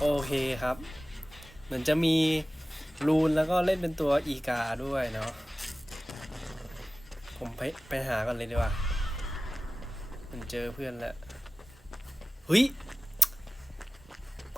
โอเคครับ เหมือนจะมีรูนแล้วก็เล่นเป็นตัวอีกาด้วยเนาะ ผมไปไปหาก่อนเลยดีกว่า มันเจอเพื่อนแล้วเฮ้ย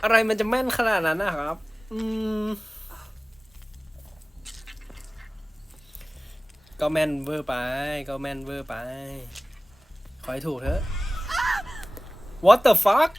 อะไรมันจะแม่นขนาดนั้นนะครับ อืม ก็แม่นเวอร์ไป ก็แม่นเวอร์ไป ขอให้ถูกเถอะ What the fuck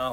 เอ้า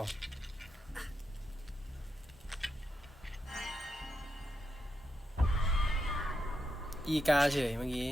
อีกาเฉยเมื่อกี้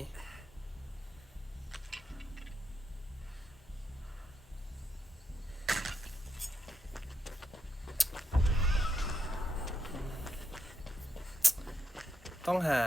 ต้องหา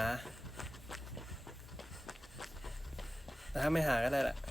แต่ถ้าไม่หาก็ได้แหละ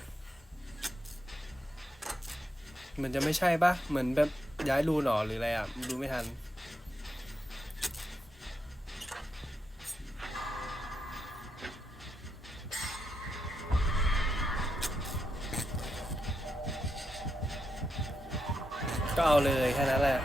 เหมือนจะไม่ใช่ปะเหมือนแบบย้ายรูหรอหรืออะไรอะ ดูไม่ทัน ก็เอาเลยแค่นั้นแหละ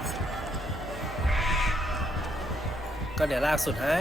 ก็เดี๋ยวลากสุดให้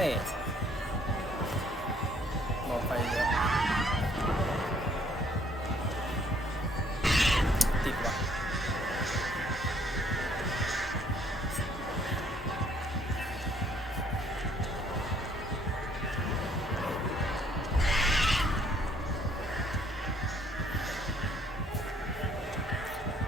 มองไปเยอะ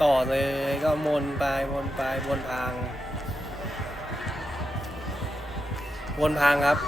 ต่อเลยก็วนไปวนไปวนทาง วนทางครับ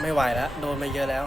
ไม่ไหวแล้ว โดนมาเยอะแล้ว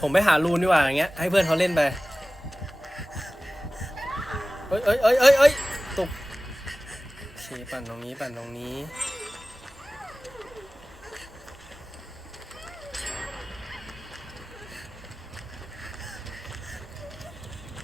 ผมไปหารูนดีกว่าอย่างเงี้ยให้เพื่อนเขาเล่นไปเอ้ยเอ้ยเอ้ยเอ้ยเอ้ยตกเคปั่นตรงนี้ปั่นตรงนี้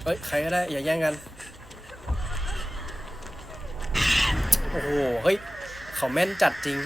เอ้ย ใครก็ได้ อย่าแย่งกัน โอ้โห เฮ้ย เขาแม่นจัดจริง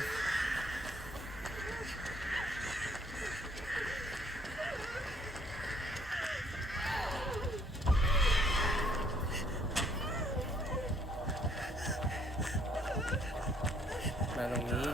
ตรงนี้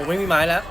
ผมไม่มีไม้แล้ว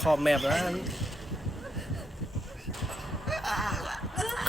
ขอบแมปแล้ว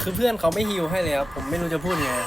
คือเพื่อนเขาไม่ฮิวให้เลยครับ ผมไม่รู้จะพูดยังไง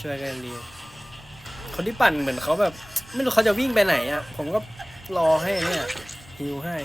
ช่วยก็ยังดี คนที่ปั่นเหมือนเขาแบบ ไม่รู้เขาจะวิ่งไปไหนอะ ผมก็รอให้เนี่ยฮิวให้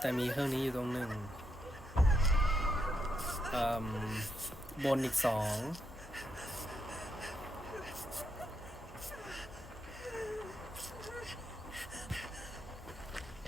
แต่มีเครื่องนี้อยู่ตรงหนึ่งบนอีกสอง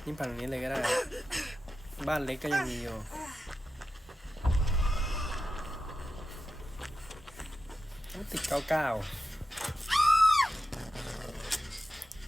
นี่ปั่นตรงนี้เลยก็ได้ บ้านเล็กก็ยังมีอยู่ ติดเก้าเก้า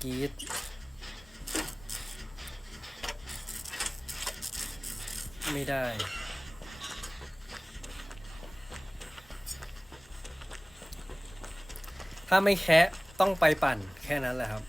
กีดไม่ได้ ถ้าไม่แคะต้องไปปั่นแค่นั้นแหละครับ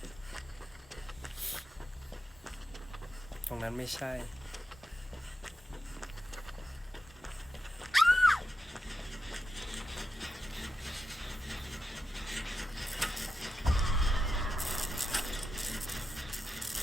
ตรงนั้นไม่ใช่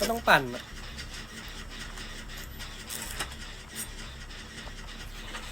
ก็ต้องปั่นอะ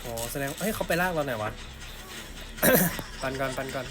โอ้แสดงเฮ้ยเขาไปลากเราไหนวะ ปั่นก่อนปั่นก่อน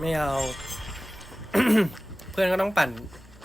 ไม่เอา เพื่อนก็ต้องปั่น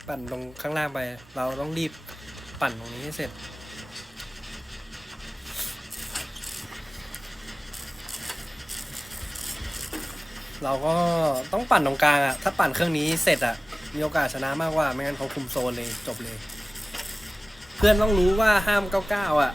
ปั่นตรงข้างล่างไป เราต้องรีบปั่นตรงนี้ให้เสร็จ เราก็ต้องปั่นตรงกลางอะถ้าปั่นเครื่องนี้เสร็จอะมีโอกาสชนะมากกว่า ไม่งั้นเขาคุมโซนเลยจบเลย เพื่อนต้องรู้ว่าห้ามเก้าเก้าอะ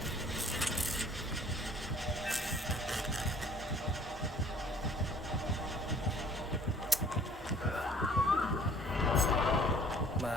มา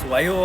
สวยอยู่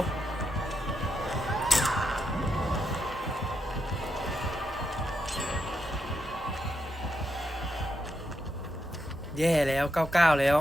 แย่แล้ว 99 แล้ว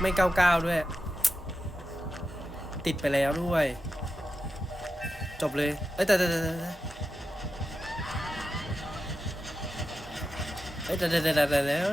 ไม่ 99 ด้วย ติดไปแล้วด้วย จบเลย เอ้ยแต่แต่แต่แต่แต่ เอ้ยแต่แต่แต่แต่แต่แล้ว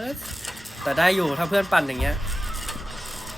แต่ได้อยู่ถ้าเพื่อนปั่นอย่างเงี้ย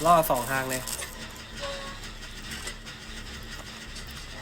ล่อสองทางเลย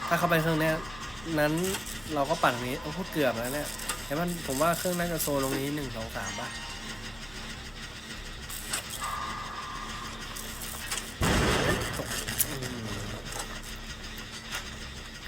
ถ้าเข้าไปเครื่องเนี้ยนั้นเราก็ปั่นตรงนี้โอ้โหเกือบแล้วเนี่ยแต่มันผมว่าเครื่องน่าจะโซนตรงนี้หนึ่งสองสามป่ะ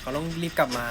เขาต้องรีบกลับมา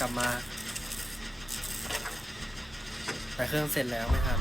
กลับมา แต่เครื่องเสร็จแล้วไม่ทัน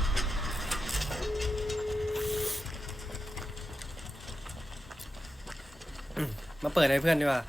มาเปิดให้เพื่อนดีกว่า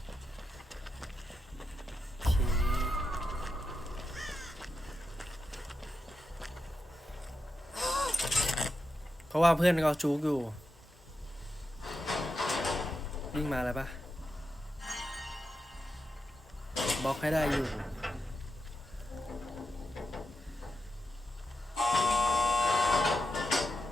เพราะว่าเพื่อนเขาจูกอยู่วิ่งมาแล้วปะบล็อกให้ได้อยู่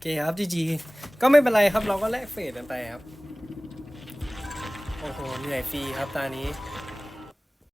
เคครับจีจีก็ไม่เป็นไรครับเราก็แลกเฟสกันไปครับ โอ้โห เหนื่อยฟรีครับตานี้